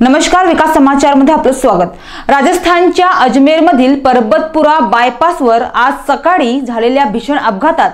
नमस्कार विकास समाचारमध्ये आपलं स्वागत. राजस्थानच्या अजमेरमधील परबतपुरा बायपासवर आज सकाळी झालेल्या भीषण अपघातात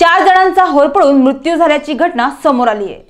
चार जणांचा होरपळून मृत्यू झाल्याची घटना समोर आली आहे.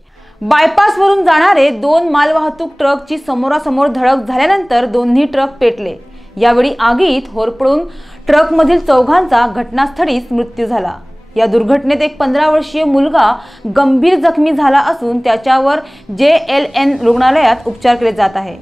बायपासवरून जाणारे दोन मालवाहतूक ट्रकची समोरासमोर धडक झाल्यानंतर दोन्ही ट्रक पेटले. यावेळी आगीत होरपळून ट्रकमधील चौघांचा घटनास्थळीच मृत्यू झाला. या दुर्घटनेत एक पंधरा वर्षीय मुलगा गंभीर जखमी झाला असून त्याच्यावर जे एल एन रुग्णालयात उपचार केले जात आहे.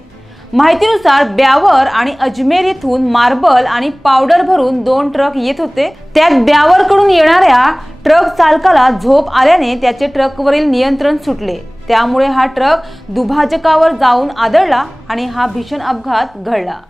माहितीनुसार ब्यावर आणि अजमेर येथून मार्बल आणि पावडर भरून दोन ट्रक येत होते. त्यात ब्यावरकडून येणाऱ्या ट्रक चालकाला झोप आल्याने त्याचे ट्रकवरील नियंत्रण सुटले. त्यामुळे हा ट्रक दुभाजकावर जाऊन आदळला आणि हा भीषण अपघात घडला.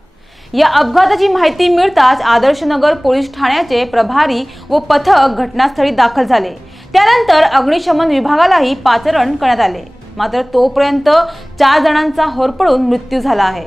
या अपघाताची माहिती मिळताच आदर्शनगर पोलीस ठाण्याचे प्रभारी व पथक घटनास्थळी दाखल झाले. त्यानंतर अग्निशमन विभागालाही पाचारण करण्यात आले. मात्र तोपर्यंत चार जणांचा होरपळून मृत्यू झाला आहे.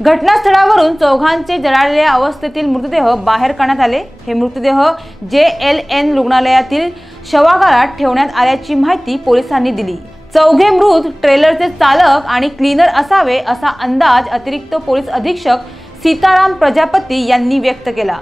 घटनास्थळावरून चौघांचे जळालेल्या अवस्थेतील मृतदेह बाहेर काढण्यात आले. हे मृतदेह जे एल एन रुग्णालयातील शवागारात ठेवण्यात आल्याची माहिती पोलिसांनी दिली. चौघे मृत ट्रेलरचे चालक आणि क्लीनर असावे असा अंदाज अतिरिक्त पोलीस अधीक्षक सीताराम प्रजापती यांनी व्यक्त केला.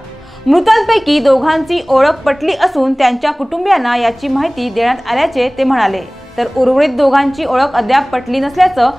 मृतांपैकी दोघांची ओळख पटली असून त्यांच्या कुटुंबियांना याची माहिती देण्यात आल्याचे ते म्हणाले. तर उर्वरित दोघांची ओळख अद्याप पटली नसल्याचं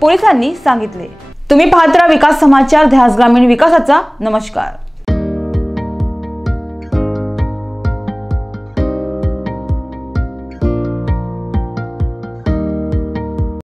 पोलिसांनी सांगितले. तुम्ही पाहत राहा विकास समाचार ध्यास ग्रामीण विकासाचा. नमस्कार.